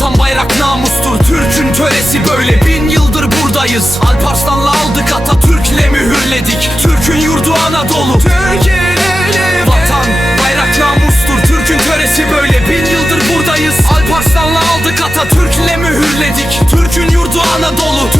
Vatan bayrak namustur Türk'ün töresi böyle. Bin yıldır buradayız. Alparslan'la aldık Atatürk'le mühürledik. Türk'ün yurdu Anadolu. Türkiye'nin Vatan bayrak namustur Türk'ün töresi böyle. Bin yıldır buradayız. Alparslan'la aldık Atatürk'le mühürledik. Türk'ün yurdu Anadolu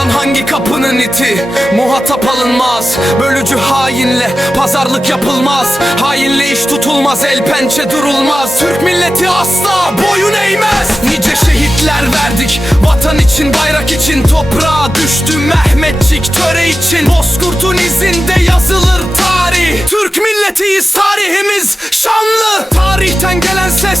hangi kapının iti? Muhatap alınmaz. Bölücü hainle pazarlık yapılmaz. Hainle iş tutulmaz El pençe durulmaz. Türk milleti asla boyun eğmez. Nice şehitler verdik Vatan için bayrak için Toprağa düştü Mehmetçik töre için. Bozkurt'un izinde yazılır tarih. Türk milletiyiz tarihimiz şanlı. Tarihten gelen ses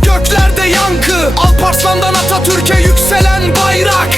göklerde yankı. Alparslan'dan Atatürk'e yükselen bayrak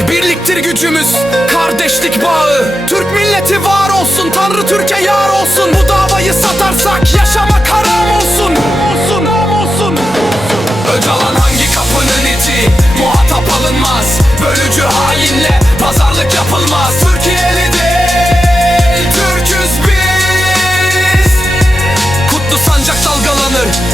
Birliktir gücümüz kardeşlik bağı. Türk milleti var olsun Tanrı Türkiye yar olsun. Bu davayı satarsak yaşamak haram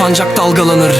sancak dalgalanır.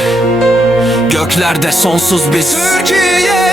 Göklerde sonsuz biz. Türkiye